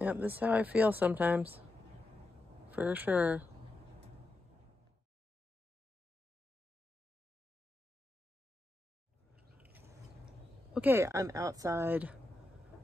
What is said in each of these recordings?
Yep, this is how I feel sometimes. For sure. Okay, I'm outside.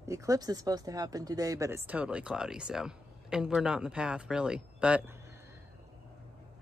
The eclipse is supposed to happen today, but it's totally cloudy, so. And we're not in the path, really. But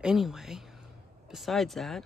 anyway, besides that,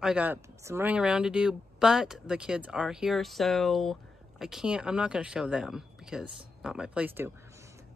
I got some running around to do, but the kids are here, so I can't, I'm not going to show them because not my place to.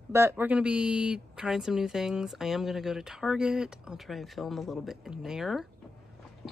But we're going to be trying some new things. I am going to go to Target. I'll try and film a little bit in there.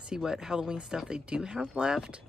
See what Halloween stuff they do have left.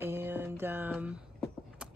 And um,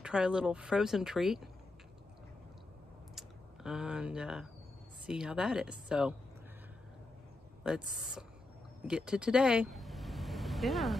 try a little frozen treat. And uh, see how that is. So let's get to today. Yeah.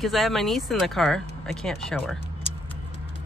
Because I have my niece in the car, I can't show her.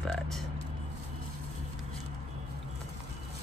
But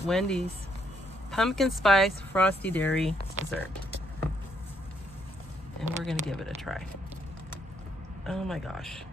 Wendy's pumpkin spice frosty dairy dessert. And we're gonna give it a try. Oh my gosh.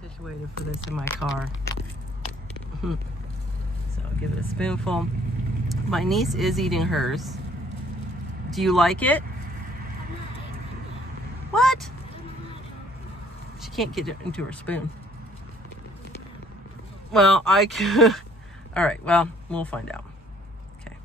Situated for this in my car. Mm-hmm. so I'll give it a spoonful. My niece is eating hers. Do you like it? What? She can't get it into her spoon. Well, I could. All right, well, we'll find out. Okay.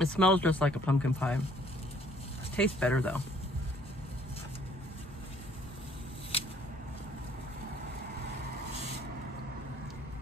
It smells just like a pumpkin pie. It tastes better though.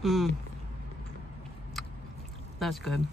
Mmm. That's good.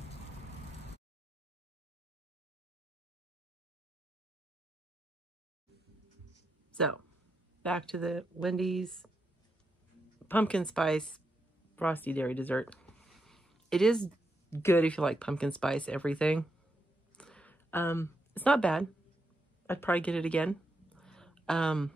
So, back to the Wendy's pumpkin spice frosty dairy dessert. It is good if you like pumpkin spice everything. Um, it's not bad. I'd probably get it again. Um,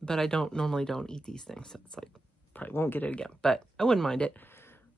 but I don't normally don't eat these things, so it's like probably won't get it again. But I wouldn't mind it.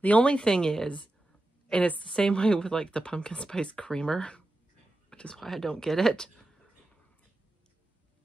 The only thing is, and it's the same way with like the pumpkin spice creamer, which is why I don't get it.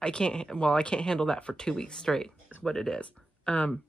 I can't, well, I can't handle that for two weeks straight is what it is. Um,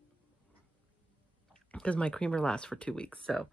because my creamer lasts for two weeks. So,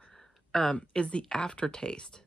um, is the aftertaste.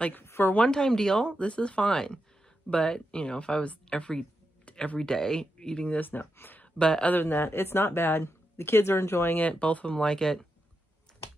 Like for a one-time deal, this is fine. But, you know, if I was every, every day eating this, no. But other than that, it's not bad. The kids are enjoying it. Both of them like it.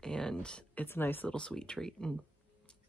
And it's a nice little sweet treat. And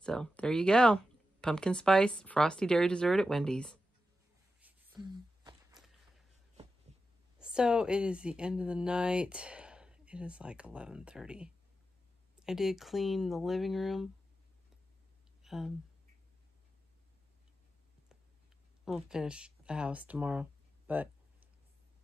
so there you go. Pumpkin spice frosty dairy dessert at Wendy's. So it is the end of the night. It is like 11:30. I did clean the living room. Um, we'll finish the house tomorrow, but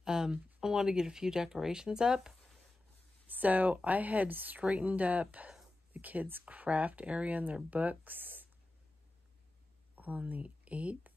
um, I want to get a few decorations up. So I had straightened up the kids' craft area and their books on the 8th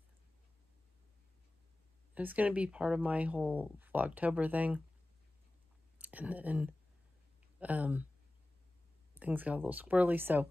it was going to be part of my whole Vlogtober thing. And then um, things got a little squirrely. So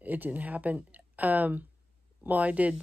it didn't happen. Um, well, I did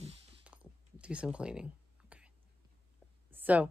do some cleaning. Okay. So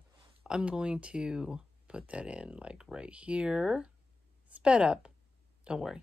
I'm going to put that in like right here. Sped up. Don't worry.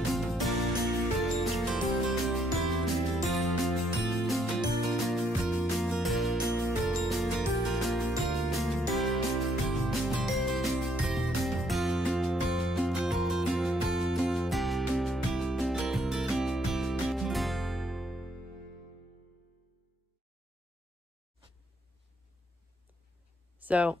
So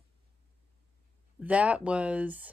that was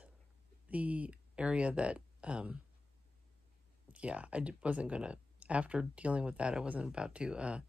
the area that, um, yeah, I wasn't going to, after dealing with that, I wasn't about to uh,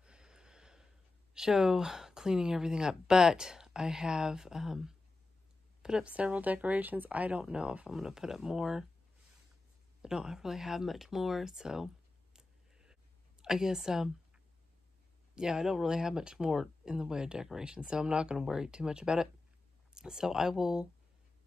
show cleaning everything up. But I have um, put up several decorations. I don't know if I'm going to put up more. I don't really have much more, so I guess, um, yeah, I don't really have much more in the way of decoration, so I'm not going to worry too much about it. So I will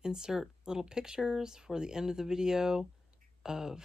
insert little pictures for the end of the video of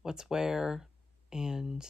what's where and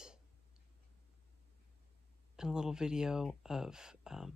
and a little video of um,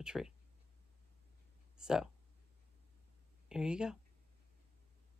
a tree. So here you go.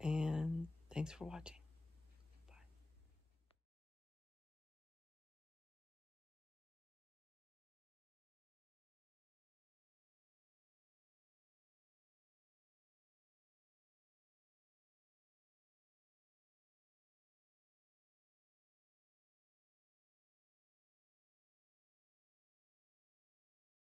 And thanks for watching.